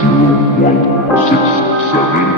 zero one six seven.